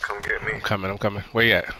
come get me. I'm coming, I'm coming. Where you at?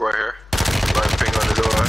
Right here. Ping on the door.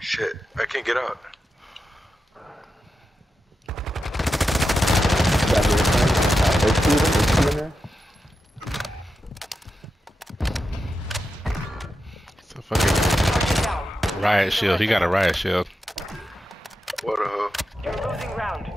Shit, I can't get out. Riot shield. He got a riot shield. What a. You're losing round.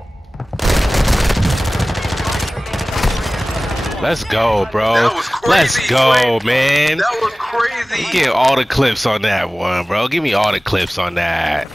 Let's go, bro. That was Let's go, man. That was crazy. Get all the clips on that one, bro. Give me all the clips on that.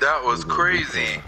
That was crazy.